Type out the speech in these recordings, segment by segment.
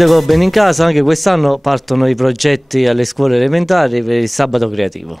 Sindaco Benincasa, anche quest'anno partono i progetti alle scuole elementari per il sabato creativo.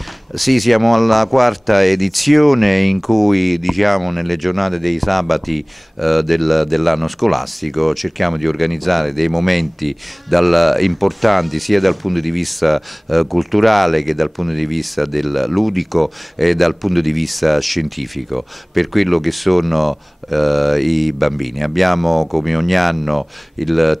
Sì, siamo alla quarta edizione in cui diciamo, nelle giornate dei sabati eh, del, dell'anno scolastico cerchiamo di organizzare dei momenti dal, importanti sia dal punto di vista eh, culturale che dal punto di vista del ludico e dal punto di vista scientifico per quello che sono eh, i bambini. Abbiamo come ogni anno il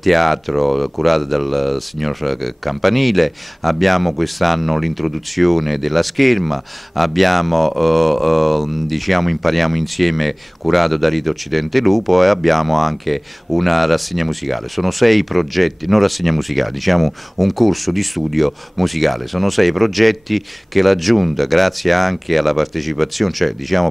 teatro curato dal signor Campanile, abbiamo quest'anno l'introduzione della scheda scherma, abbiamo, eh, eh, diciamo, impariamo insieme curato da Rito Occidente Lupo e abbiamo anche una rassegna musicale. Sono sei progetti, non rassegna musicale, diciamo un corso di studio musicale. Sono sei progetti che la Giunta, grazie anche alla partecipazione, cioè diciamo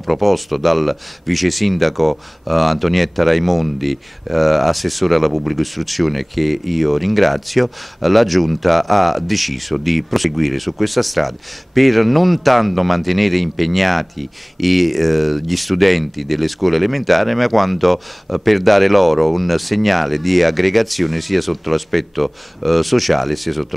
proposto dal vice sindaco eh, Antonietta Raimondi, eh, assessore alla pubblica istruzione che io ringrazio, la Giunta ha deciso di proseguire su questa strada per non tanto mantenere impegnati i, eh, gli studenti delle scuole elementari, ma quanto eh, per dare loro un segnale di aggregazione sia sotto l'aspetto eh, sociale sia sotto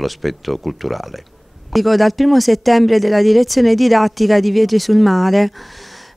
l'aspetto culturale. Dal primo settembre della direzione didattica di Vietri sul Mare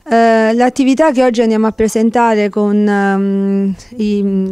eh, l'attività che oggi andiamo a presentare con um,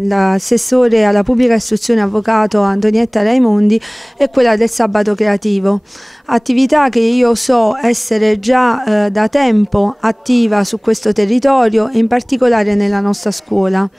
l'assessore alla pubblica istruzione avvocato Antonietta Raimondi è quella del sabato creativo, attività che io so essere già uh, da tempo attiva su questo territorio e in particolare nella nostra scuola.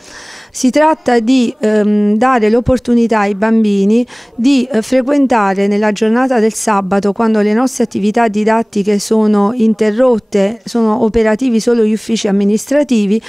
Si tratta di ehm, dare l'opportunità ai bambini di eh, frequentare nella giornata del sabato, quando le nostre attività didattiche sono interrotte, sono operativi solo gli uffici amministrativi,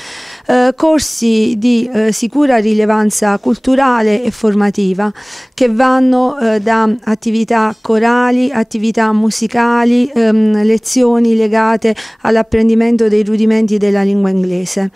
eh, corsi di eh, sicura rilevanza culturale e formativa che vanno eh, da attività corali, attività musicali, ehm, lezioni legate all'apprendimento dei rudimenti della lingua inglese.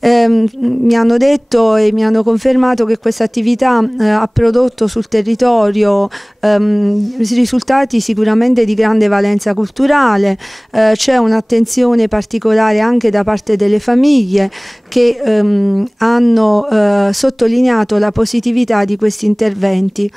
Ehm, mi hanno detto e mi hanno confermato che questa attività eh, ha prodotto sul territorio ehm, risultati sicuramente di grande valenza culturale, eh, c'è un'attenzione particolare anche da parte delle famiglie che ehm, hanno eh, sottolineato la positività di questi interventi.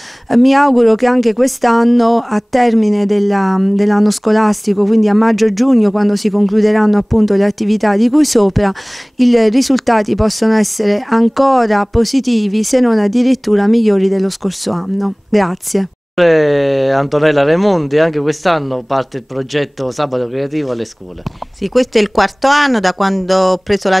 Eh, mi auguro che anche quest'anno a termine dell'anno dell scolastico, quindi a maggio-giugno quando si concluderanno appunto le attività di cui sopra, i risultati possano essere ancora ancora positivi se non addirittura migliori dello scorso anno. Grazie. Antonella Raimondi, anche quest'anno parte il progetto Sabato Creativo alle scuole. Sì, questo è il quarto anno da quando ho preso la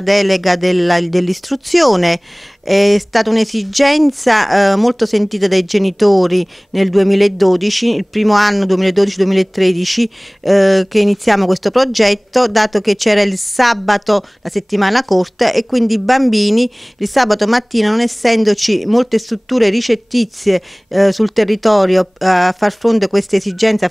delega dell'istruzione è stata un'esigenza eh, molto sentita dai genitori nel 2012, il primo anno 2012-2013 eh, che iniziamo questo progetto, dato che c'era il sabato la settimana corta e quindi i bambini il sabato mattina non essendoci molte strutture ricettizie eh, sul territorio a far fronte a questa esigenza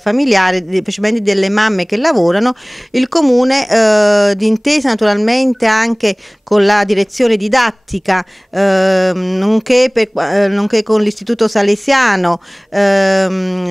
familiare, specialmente delle mamme che lavorano, il comune eh, d'intesa naturalmente anche con la direzione didattica eh, nonché, per, eh, nonché, con l'Istituto Salesiano, ehm,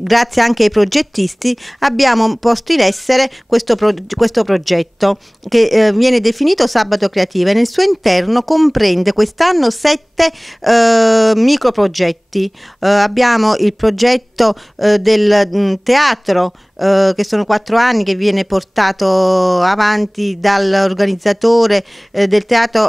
grazie anche ai progettisti, abbiamo posto in essere questo, pro, questo progetto che eh, viene definito Sabato Creativa e nel suo interno comprende quest'anno sette eh, microprogetti. Eh, abbiamo il progetto eh, del mh, mm, teatro eh, che sono quattro anni che viene portato avanti dall'organizzatore eh, del teatro,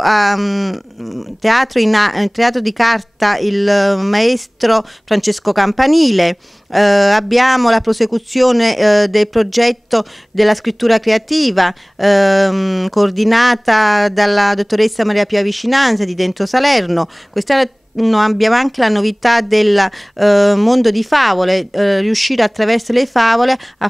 um, teatro, in, teatro, di carta il maestro Francesco Campanile. Eh, abbiamo la prosecuzione eh, del progetto della scrittura creativa ehm, coordinata dalla dottoressa Maria Pia Vicinanza di Dentro Salerno. Questa no, abbiamo anche la novità del eh, mondo di favole, eh, riuscire attraverso le favole a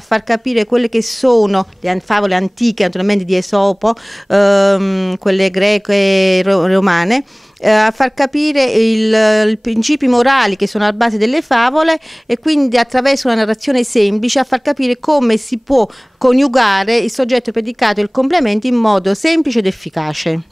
far capire quelle che sono le favole antiche, naturalmente di Esopo, ehm, quelle greche e romane, eh, a far capire i principi morali che sono alla base delle favole e quindi attraverso una narrazione semplice a far capire come si può coniugare il soggetto predicato e il complemento in modo semplice ed efficace.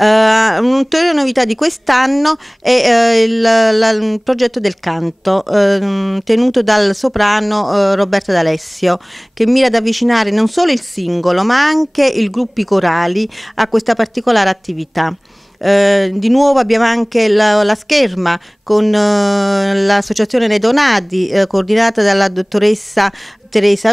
Uh, un'ulteriore novità di quest'anno è uh, il, la, il, progetto del canto uh, tenuto dal soprano Roberta D'Alessio che mira ad avvicinare non solo il singolo ma anche i gruppi corali a questa particolare attività. Eh, di nuovo abbiamo anche la, la scherma con eh, l'associazione Nedonati eh, coordinata dalla dottoressa Teresa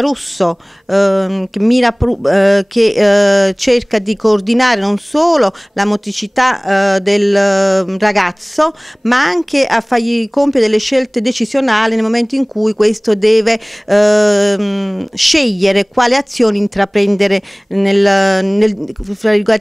Russo ehm, che, mira, eh, che eh, cerca di coordinare non solo la motricità eh, del ehm, ragazzo ma anche a fargli compiere delle scelte decisionali nel momento in cui questo deve ehm, scegliere quale azioni intraprendere nel, nel,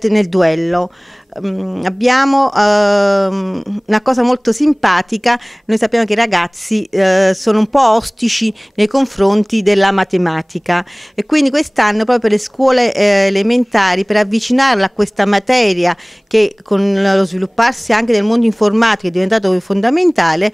nel duello. Um, abbiamo uh, una cosa molto simpatica, noi sappiamo che i ragazzi uh, sono un po' ostici nei confronti della matematica. E quindi quest'anno proprio le scuole eh, elementari per avvicinarla a questa materia che con lo svilupparsi anche del mondo informatico è diventato fondamentale,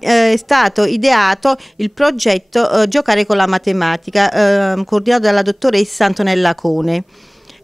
eh, è stato ideato il progetto eh, Giocare con la matematica, ehm, coordinato dalla dottoressa Antonella Cone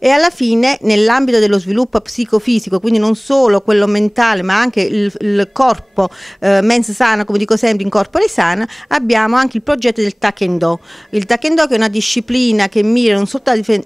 e alla fine nell'ambito dello sviluppo psicofisico, quindi non solo quello mentale ma anche il, il corpo eh, mens sana, come dico sempre, in corpore sana, abbiamo anche il progetto del Takendo. Il Takendo che è una disciplina che mira non,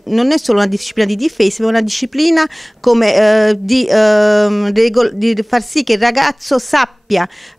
non è solo una disciplina di difesa, ma una disciplina come eh, di, eh, di far sì che il ragazzo sappia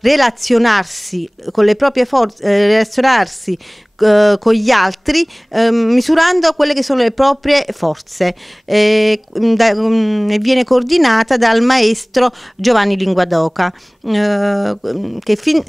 relazionarsi con le proprie forze, eh, relazionarsi eh, con gli altri eh, misurando quelle che sono le proprie forze. E mm, viene coordinata dal maestro Giovanni Linguadoca eh,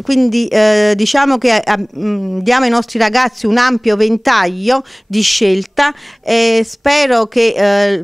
quindi eh, diciamo che mm, diamo ai nostri ragazzi un ampio ventaglio di scelta e spero che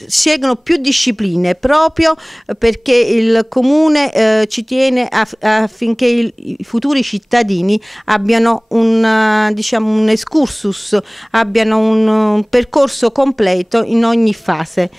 eh, scelgono più discipline proprio perché il comune eh, ci tiene aff affinché il, i futuri cittadini abbiano un, diciamo, un excursus, abbiano un, un percorso completo in ogni fase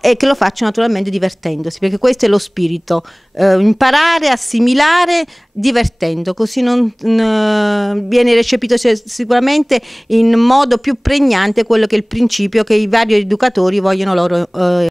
e che lo faccia naturalmente divertendosi, perché questo è lo spirito, eh, imparare, assimilare, divertendo, così non, eh, viene recepito sicuramente in modo più pregnante quello che è il principio che i vari educatori vogliono loro eh,